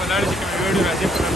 बना रहे जिसमें वीडियो वैसे